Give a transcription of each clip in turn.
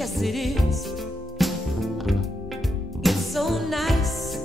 yes it is. It's so nice,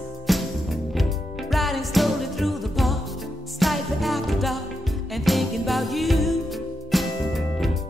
riding slowly through the park, slightly after dark, and thinking about you.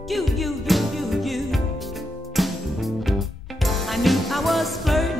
You, you, you, you, you. I knew I was flirting.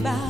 About.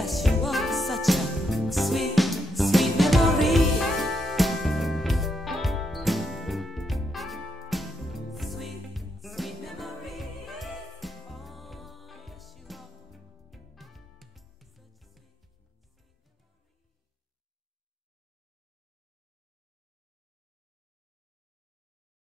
expiation.